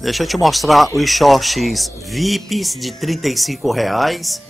Deixa eu te mostrar os shorts VIPs de 35 reais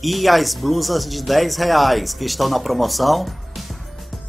e as blusas de 10 reais que estão na promoção.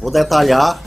Vou detalhar.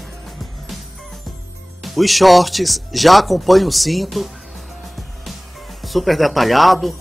Os shorts já acompanham o cinto, super detalhado,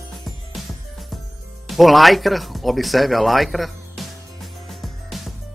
com lycra, observe a lycra.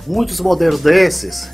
Muitos modelos desses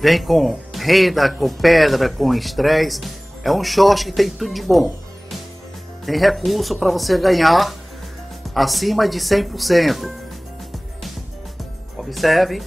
vem com renda, com pedra, com estresse. É um short que tem tudo de bom. Tem recurso para você ganhar acima de 100%. Observe.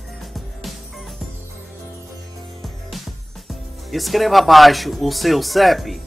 Escreva abaixo o seu CEP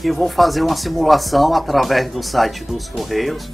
que vou fazer uma simulação através do site dos Correios.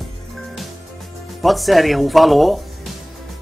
Quanto seria o valor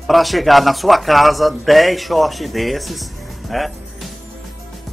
para chegar na sua casa 10 shorts desses, né?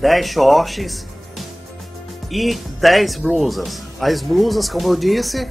10 shorts e 10 blusas. As blusas, como eu disse,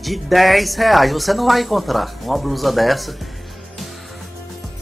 de 10 reais. Você não vai encontrar uma blusa dessa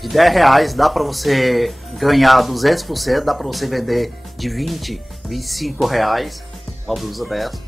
de 10 reais. Dá para você ganhar 200%, dá para você vender de 20, 25 reais uma blusa dessa.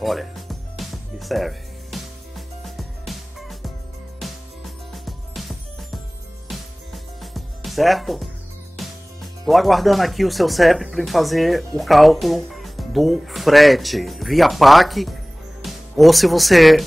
Olha, me serve. Certo? Estou aguardando aqui o seu CEP para fazer o cálculo do frete via PAC ou se você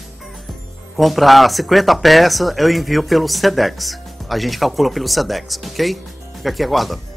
comprar 50 peças, eu envio pelo SEDEX. A gente calcula pelo SEDEX, ok? Fica aqui aguardando.